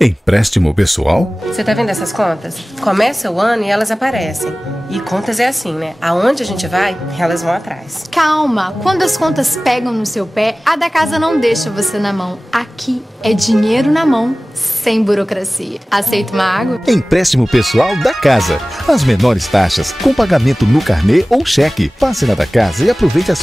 Empréstimo pessoal? Você tá vendo essas contas? Começa o ano e elas aparecem. E contas é assim, né? Aonde a gente vai, elas vão atrás. Calma, quando as contas pegam no seu pé, a da casa não deixa você na mão. Aqui é dinheiro na mão, sem burocracia. Aceita uma água? Empréstimo pessoal da casa. As menores taxas, com pagamento no carnê ou cheque. Passe na da casa e aproveite as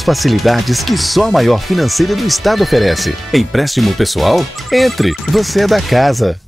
facilidades que só a maior financeira do estado oferece. Empréstimo pessoal? Entre, você é da casa.